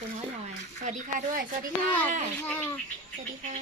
ตัวน้อยหน่อย สวัสดีค่ะด้วย สวัสดีสค่ะวัสดีค่ะ สวัสดีค่ะ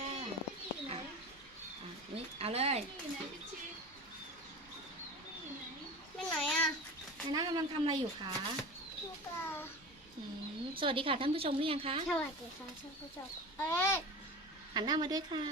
อะอะนี่เอาเลยไปไหนอะนายน้ากำลังทำอะไรอยู่คะลูกกาอืมสวัสดีค่ะท่านผู้ชมหรือยังคะสวัสดีค่ะท่านผู้ชมเอ้ยหันหน้ามาด้วยค่ะ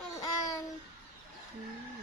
อันอันอืม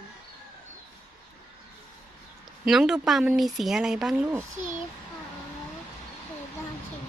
น้องดูปลามันมีสีอะไรบ้างลูก ชีฟ้าสีดำสี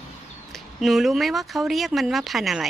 หนูรู้ไหมว่าเขาเรียกมันว่าพันธุ์อะไร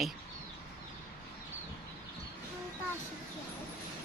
น้ำตาสีเขียว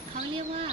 เขาเรียกว่า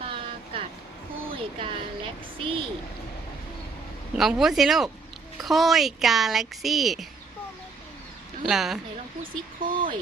ปลากัดโค้ยกาแล็กซี่ลองพูดสิลูกโค้ยกาแล็กซี่ พูดไม่เป็นเหรอ ไหนลองพูดซิโค้ย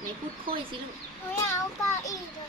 ไหนพูดโค้ยสิลูก หนูอยากเอาปลาอีกอะ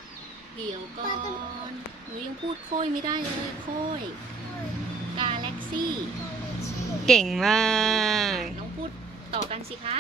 เดี๋ยวก่อปลาตัวนหนูยังพูดโค้ยไม่ได้เลยโค้ยเฮ้ยกาแล็กซี่ ปลาลิชี่ เก่งมากลองพูดต่อกันสิคะ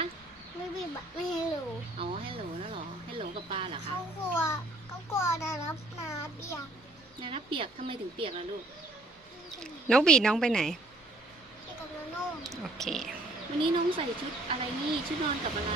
ไม่มีบัตรไม่ให้รู้อ๋อฮัลโหลนะเหรอฮัลโหลกับปลาเหรอคะเขากลัวเขากลัวนะรับน้ำเปียกนานะเปียกทำไมถึงเปียกล่ะลูก น้องบีดน้องไปไหนที่กับน้องนุ่มโอเค วันนี้น้องใส่ชุดอะไรนี่ ชุดนอนกับอะไร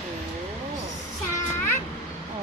โอ้ชาร์จโอ้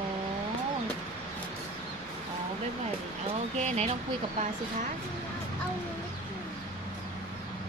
อ๋อไม่ไหวโอเค ไหนลองคุยกับปลาสิคะเอาหนู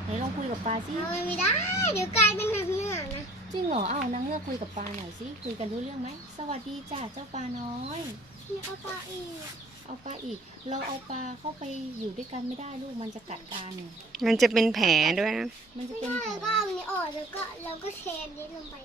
ไหนลองคุยกับปลาสิเอาไม่ได้ เดี๋ยวกลายเป็นแบบเนื้อนะจริงเหรอเอ้านางเงือกคุยกับปลาหน่อยสิคุยกันรู้เรื่องไหมสวัสดีจ้าเจ้าปลาน้อย นี่เอาปลาอีกเอาปลาอีก เราเอาปลาเข้าไปอยู่ด้วยกันไม่ได้ลูกมันจะกัดกันมันจะเป็นแผลด้วยนะ มันจะไม่เป็นได้แผลก็เอาอันนี้ออกแล้วก็เราก็เชนนี้ลงไป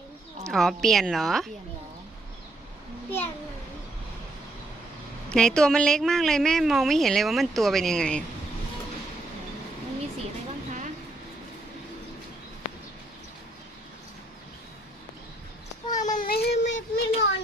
อ๋อ เปลี่ยนเหรอ เปลี่ยนเหรอเปลี่ยนหนังไหนตัวมันเล็กมากเลยแม่มองไม่เห็นเลยว่ามันตัวเป็นยังไงมันมีสีอะไรบ้างคะ เพราะว่ามันไม่ให้ไม่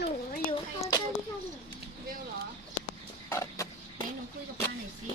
ไม่พอหนูอยู่เขาชอบชอบหนูไหนหนูคุยกับปลาหน่อยสิ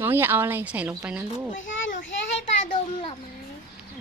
น้องอย่าเอาอะไรใส่ลงไปนะลูก ไม่ใช่หนูแค่ให้ปลาดมหรอไหม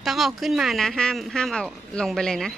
ต้องเอาขึ้นมานะ ห้ามห้ามเอาลงไปเลยนะ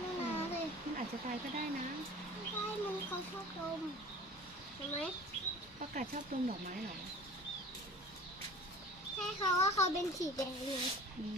ไม่นะเลยมันอาจจะตายก็ได้นะไม่ใช่มันเขาชอบดมเห็นไหมปลากัดชอบดมดอกไม้เหรอ เขาว่าเขาเป็นสีแดงเลย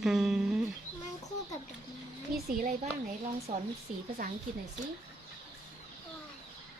อืมมันคู่กับดอกไม้มีสีอะไรบ้างไหนลองสอนสีภาษาอังกฤษหน่อยสิ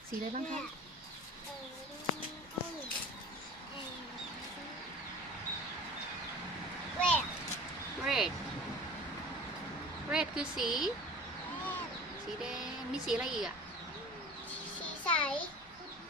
สีอะไรบ้างคะเออต้นเออแหวก red red คือสี สีแดง มีสีอะไรอีกอะสีใส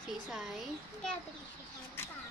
สีใส แก้วเป็นสีใสหรือเปล่า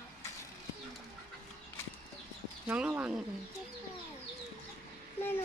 น้องระวังไม่ใช่แม่น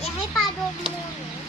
อย่าให้ปลาโดนมเลย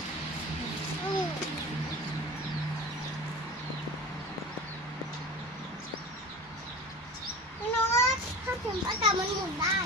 อืมแม่นดถ้าถึงอากาศมันหมุนได้